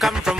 come from